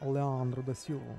Леандро да Сілву.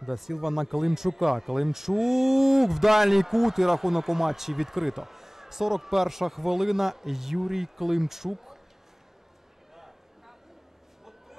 Да Сілва на Климчука. Климчук в дальній кут і рахунок у матчі відкрито. 41 хвилина. Юрій Климчук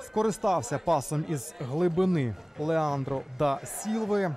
скористався пасом із глибини Леандро да Сілви.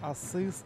Асист